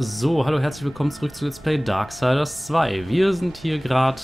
So, hallo, herzlich willkommen zurück zu Let's Play Darksiders 2. Wir sind hier gerade,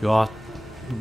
ja,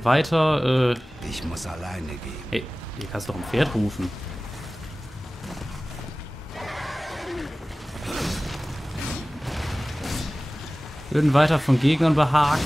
weiter, äh... Ich muss alleine gehen. Hey, hier kannst du doch ein Pferd rufen. Wir werden weiter von Gegnern behagt.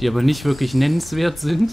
Die aber nicht wirklich nennenswert sind.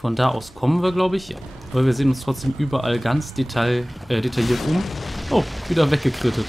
Von da aus kommen wir, glaube ich. Aber wir sehen uns trotzdem überall ganz detail, äh, detailliert um. Oh, wieder weggekrittet.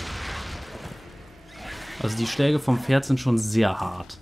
Also die Schläge vom Pferd sind schon sehr hart.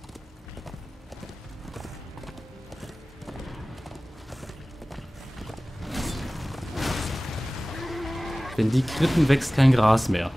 Wenn die kritten, wächst kein Gras mehr.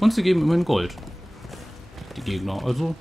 Und sie geben immerhin Gold. Die Gegner. Also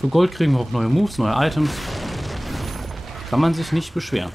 für Gold kriegen wir auch neue Moves, neue Items. Kann man sich nicht beschweren.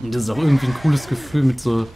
Und das ist auch irgendwie ein cooles Gefühl mit so...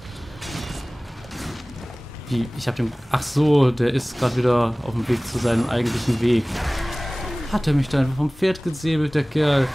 Wie, ich habe dem... Ach so, der ist gerade wieder auf dem Weg zu seinem eigentlichen Weg. Hat er mich da einfach vom Pferd gesäbelt, der Kerl.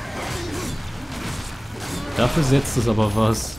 Dafür setzt es aber was.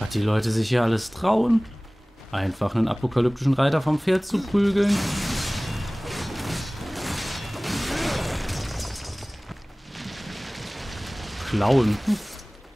Hat die Leute sich hier alles trauen? Einfach einen apokalyptischen Reiter vom Pferd zu prügeln? Klauen.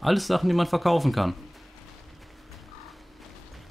Alles Sachen, die man verkaufen kann.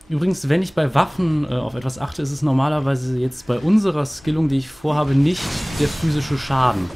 Übrigens, wenn ich bei Waffen äh, auf etwas achte, ist es normalerweise jetzt bei unserer Skillung, die ich vorhabe, nicht der physische Schaden.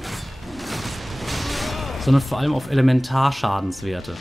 Sondern vor allem auf Elementarschadenswerte.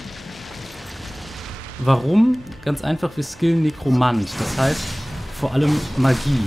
Warum? Ganz einfach, wir skillen Nekromant. Das heißt, vor allem Magie.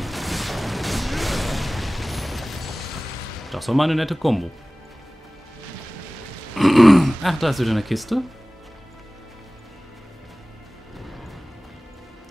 Das war mal eine nette Kombo. Ach, da ist wieder eine Kiste.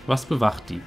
Was bewacht die?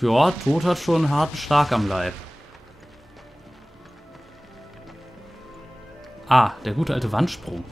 Ja, Tod hat schon einen harten Schlag am Leib. Ah, der gute alte Wandsprung.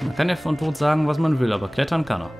Man kann ja von Tod sagen, was man will, aber klettern kann er.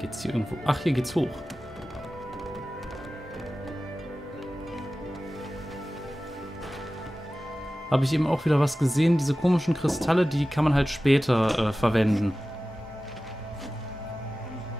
Geht's hier irgendwo? Ach, hier geht's hoch. Habe ich eben auch wieder was gesehen. Diese komischen Kristalle, die kann man halt später äh, verwenden.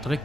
Dreck.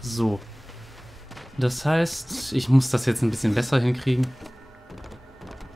So. Das heißt, ich muss das jetzt ein bisschen besser hinkriegen.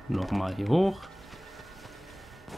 Nochmal hier hoch.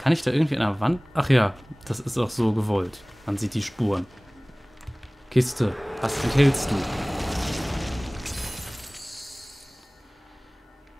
Kann ich da irgendwie an der Wand... Ach ja, das ist auch so gewollt. Man sieht die Spuren. Kiste, was enthältst du?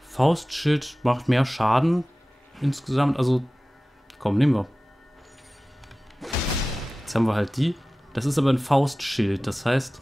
Faustschild macht mehr Schaden insgesamt. Also, komm, nehmen wir. Jetzt haben wir halt die. Das ist aber ein Faustschild. Das heißt,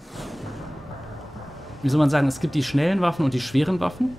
wie soll man sagen, es gibt die schnellen Waffen und die schweren Waffen.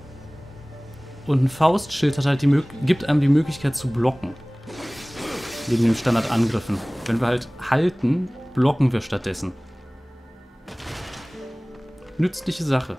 Und ein Faustschild hat halt die gibt einem die Möglichkeit zu blocken. Neben den Standardangriffen. Wenn wir halt halten, blocken wir stattdessen. Nützliche Sache.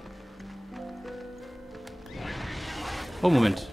Oh, Moment.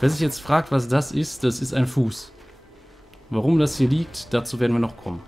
Wer sich jetzt fragt, was das ist, das ist ein Fuß. Warum das hier liegt, dazu werden wir noch kommen.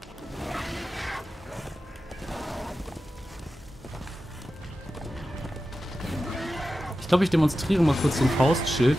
Ich glaube, ich demonstriere mal kurz den Faustschild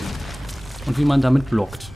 und wie man damit blockt.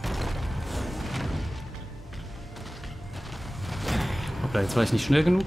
Hoppla, jetzt war ich nicht schnell genug.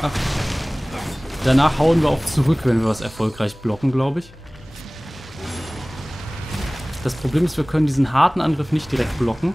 Ach. Danach hauen wir auch zurück, wenn wir was erfolgreich blocken, glaube ich. Das Problem ist, wir können diesen harten Angriff nicht direkt blocken.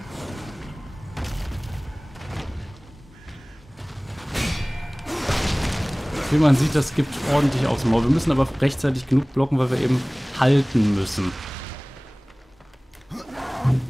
Wie man sieht, das gibt ordentlich aufs Maul. Wir müssen aber rechtzeitig genug blocken, weil wir eben halten müssen.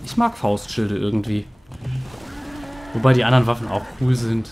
Ich mag Faustschilde irgendwie. Wobei die anderen Waffen auch cool sind.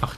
Ach,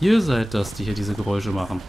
ihr seid das, die hier diese Geräusche machen.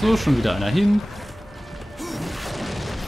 So, schon wieder einer hin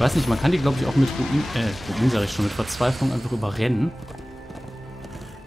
weiß nicht, man kann die, glaube ich, auch mit Ruin, äh, Ruin sage ich schon, mit Verzweiflung einfach überrennen.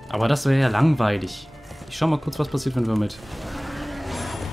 Aber das wäre ja langweilig. Ich schau mal kurz, was passiert, wenn wir mit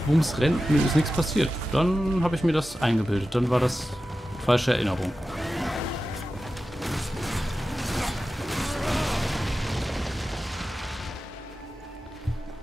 Bums rennen. Mir ist nichts passiert. Dann habe ich mir das eingebildet. Dann war das falsche Erinnerung.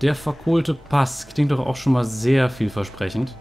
Der verkohlte Pass klingt doch auch schon mal sehr vielversprechend.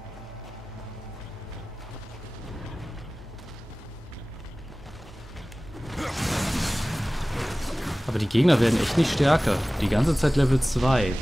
Aber die Gegner werden echt nicht stärker. Die ganze Zeit Level 2.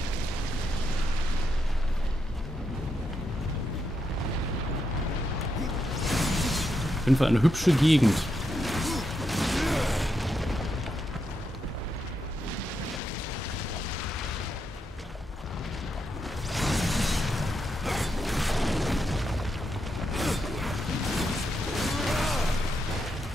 Auf jeden Fall eine hübsche Gegend.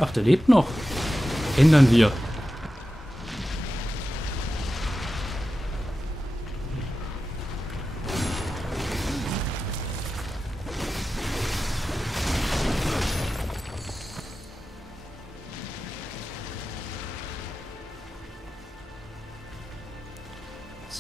Ach, der lebt noch. Ändern wir.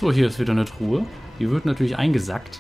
So, hier ist wieder eine Truhe. Die wird natürlich eingesackt.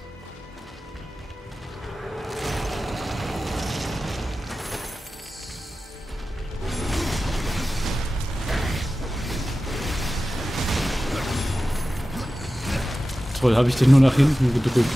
Toll, habe ich den nur nach hinten gedrückt.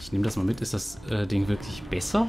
Ich nehme das mal mit. Ist das äh, Ding wirklich besser?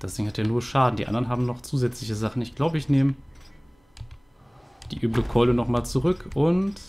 Das Ding hat ja nur Schaden. Die anderen haben noch zusätzliche Sachen. Ich glaube, ich nehme die üble Keule nochmal zurück und...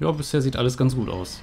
Ja, bisher sieht alles ganz gut aus.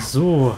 So,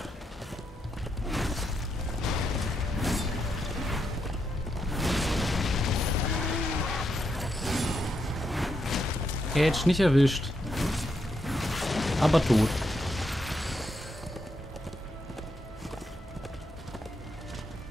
Edge nicht erwischt. Aber tot.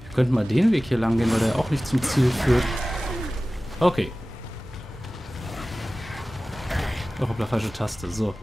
Wir könnten mal den Weg hier lang gehen, weil der auch nicht zum Ziel führt. Okay. Oh, hoppla, falsche Taste. So.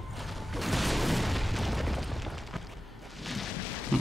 Hm.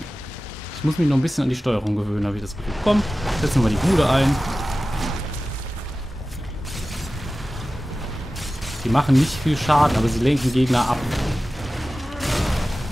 Ich muss mich noch ein bisschen an die Steuerung gewöhnen, habe ich das Gefühl. Komm, setzen wir die Bude ein. Die machen nicht viel Schaden, aber sie lenken Gegner ab.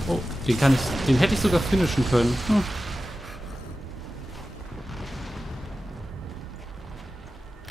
Oh, den kann ich. Den hätte ich sogar finishen können. Hm.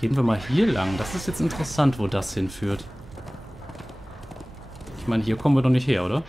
Gehen wir mal hier lang. Das ist jetzt interessant, wo das hinführt. Ich meine, hier kommen wir doch nicht her, oder?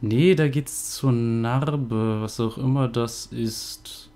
Nee, da geht's zur Narbe, was auch immer das ist.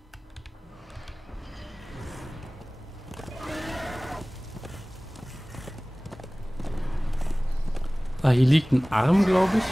Ah, hier liegt ein Arm, glaube ich.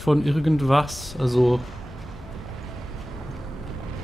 Von irgendwas. Also,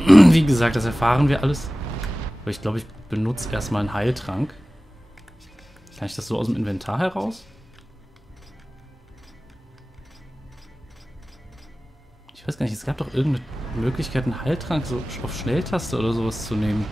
wie gesagt, das erfahren wir alles. Aber ich glaube, ich benutze erstmal einen Heiltrank. Kann ich das so aus dem Inventar heraus? Ich weiß gar nicht, es gab doch irgendeine Möglichkeit, einen Heiltrank so auf Schnelltaste oder sowas zu nehmen.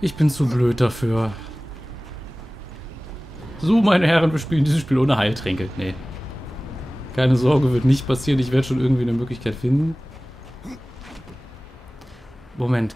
Ich bin zu blöd dafür. So, meine Herren, wir spielen dieses Spiel ohne Heiltränke. Nee. Keine Sorge, wird nicht passieren. Ich werde schon irgendwie eine Möglichkeit finden. Moment.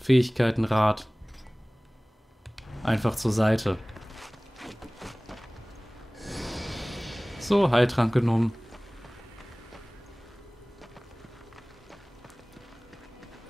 Fähigkeitenrad. Einfach zur Seite. So, Heiltrank genommen.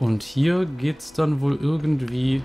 Und hier geht's dann wohl irgendwie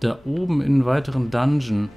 da oben in einen weiteren Dungeon.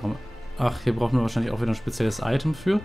Komm. Ach, hier brauchen wir wahrscheinlich auch wieder ein spezielles Item für.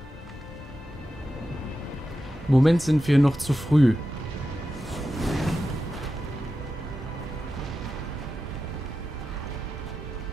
Im Moment sind wir noch zu früh.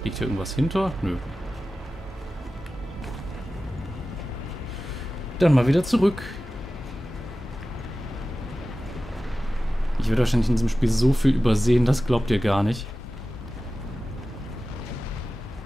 Liegt hier irgendwas hinter? Nö. Dann mal wieder zurück. Ich werde wahrscheinlich in diesem Spiel so viel übersehen, das glaubt ihr gar nicht.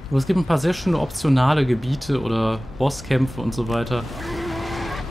Aber es gibt ein paar sehr schöne optionale Gebiete oder Bosskämpfe und so weiter.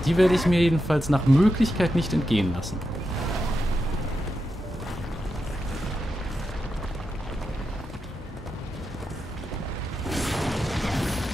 Die werde ich mir jedenfalls nach Möglichkeit nicht entgehen lassen.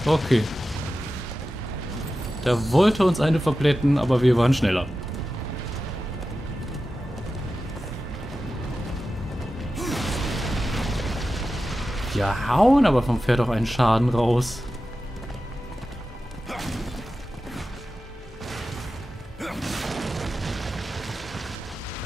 Okay. Da wollte uns eine verplätten, aber wir waren schneller. Wir hauen aber vom Pferd auch einen Schaden raus.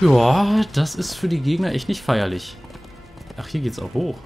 Ja, das ist für die Gegner echt nicht feierlich. Ach, hier geht's auch hoch.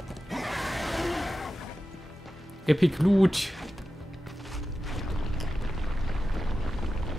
Epic Loot.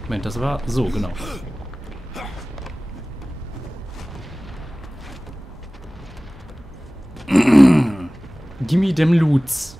Moment, das war so, genau. Gimme dem Loots.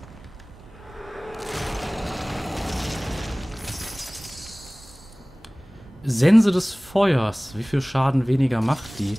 Sense des Feuers. Wie viel Schaden weniger macht die?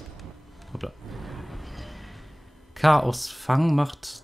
Hoppla. Chaos Fang macht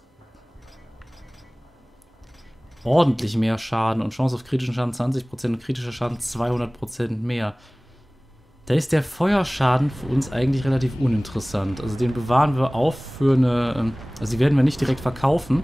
ordentlich mehr Schaden und Chance auf kritischen Schaden 20% und kritischer Schaden 200% mehr. Da ist der Feuerschaden für uns eigentlich relativ uninteressant. Also den bewahren wir auf für eine... Ähm, also die werden wir nicht direkt verkaufen,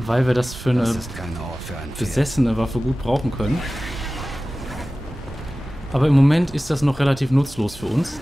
weil wir das für eine das für ein besessene Waffe gut brauchen können. Aber im Moment ist das noch relativ nutzlos für uns.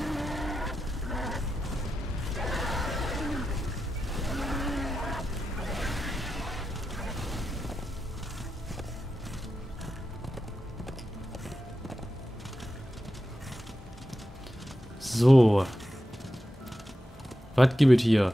Gibt es hier?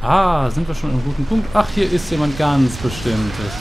Ah, sind wir schon im guten Punkt? Ach, hier ist jemand ganz Bestimmtes.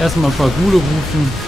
Erstmal ein paar Gule rufen.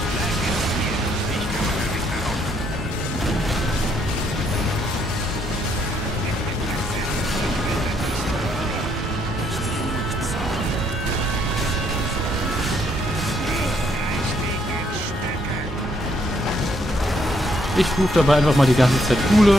Ich rufe dabei einfach mal die ganze Zeit Kuhle.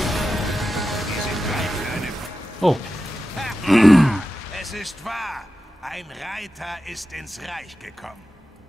Oh. Es ist wahr. Ein Reiter ist ins Reich gekommen.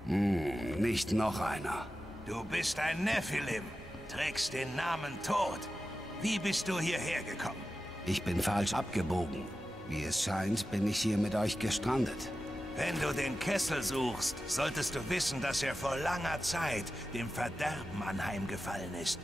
Hm, nicht noch einer. Du bist ein Nephilim, trägst den Namen Tod. Wie bist du hierher gekommen? Ich bin falsch abgebogen. Wie es scheint, bin ich hier mit euch gestrandet. Wenn du den Kessel suchst, solltest du wissen, dass er vor langer Zeit dem Verderben anheimgefallen ist.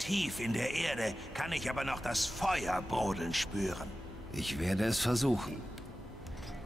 Tief in der Erde kann ich aber noch das Feuer brodeln spüren. Ich werde es versuchen.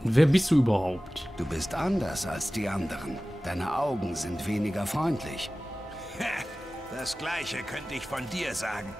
Wer bist du überhaupt? Du bist anders als die anderen. Deine Augen sind weniger freundlich. Das gleiche könnte ich von dir sagen.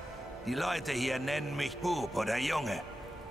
Die Leute hier nennen mich Bub oder Junge.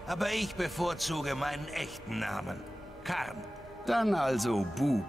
Aber ich bevorzuge meinen echten Namen. Karn. Dann also Bub.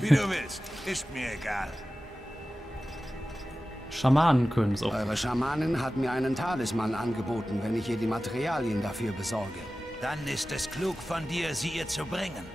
Wie du willst. Ist mir egal. Schamanen können es auch. Eure Schamanin hat mir einen Talisman angeboten, wenn ich ihr die Materialien dafür besorge. Dann ist es klug von dir, sie ihr zu bringen.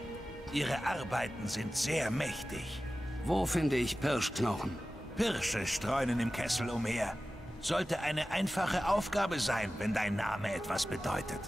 Ihre Arbeiten sind sehr mächtig. Wo finde ich Pirschknochen? Pirsche streunen im Kessel umher. Sollte eine einfache Aufgabe sein, wenn dein Name etwas bedeutet.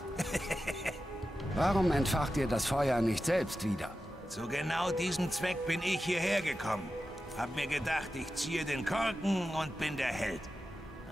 Warum entfacht ihr das Feuer nicht selbst wieder? Zu genau diesem Zweck bin ich hierher gekommen. Hab mir gedacht, ich ziehe den Korken und bin der Held.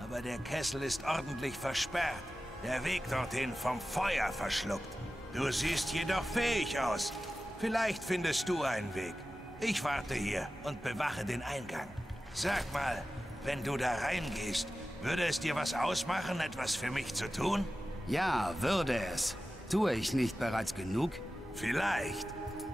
Aber der Kessel ist ordentlich versperrt. Der Weg dorthin vom Feuer verschluckt. Du siehst jedoch fähig aus. Vielleicht findest du einen Weg. Ich warte hier und bewache den Eingang. Sag mal, wenn du da reingehst, würde es dir was ausmachen, etwas für mich zu tun? Ja, würde es. Tue ich nicht bereits genug? Vielleicht.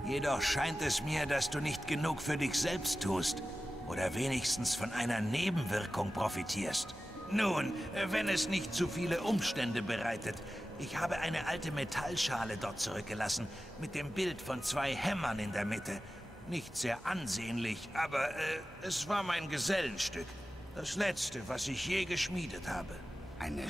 Jedoch scheint es mir, dass du nicht genug für dich selbst tust. Oder wenigstens von einer Nebenwirkung profitierst. Nun, wenn es nicht zu viele Umstände bereitet. Ich habe eine alte Metallschale dort zurückgelassen, mit dem Bild von zwei Hämmern in der Mitte. Nicht sehr ansehnlich, aber äh, es war mein Gesellenstück. Das letzte, was ich je geschmiedet habe. Eine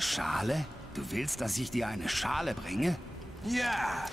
Schale? Du willst, dass ich dir eine Schale bringe? Ja,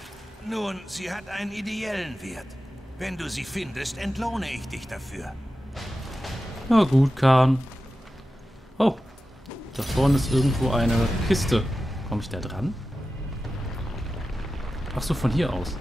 nun, sie hat einen ideellen Wert. Wenn du sie findest, entlohne ich dich dafür. Na gut, Kahn. Oh, da vorne ist irgendwo eine Kiste. Komme ich da dran? Ach so, von hier aus.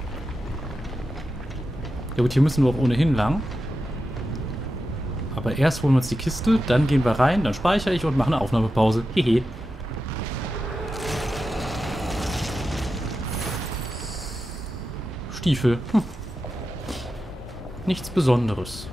Ja gut, hier müssen wir auch ohnehin lang. Aber erst holen wir uns die Kiste, dann gehen wir rein, dann speichere ich und mache eine Aufnahmepause. Hehe. Stiefel. Hm. Nichts Besonderes.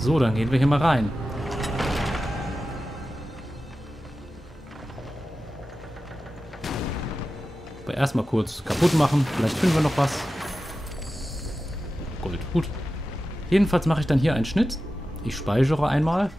So, dann gehen wir hier mal rein. Aber erstmal kurz kaputt machen. Vielleicht finden wir noch was. Gold. Gut. Jedenfalls mache ich dann hier einen Schnitt. Ich speichere einmal.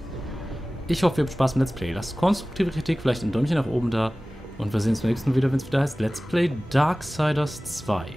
Ich hoffe, ihr habt Spaß mit Let's Play. Lasst konstruktive Kritik, vielleicht ein Däumchen nach oben da. Und wir sehen uns beim nächsten Mal wieder, wenn es wieder heißt Let's Play Darksiders 2.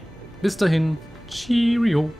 Bis dahin, Cheerio.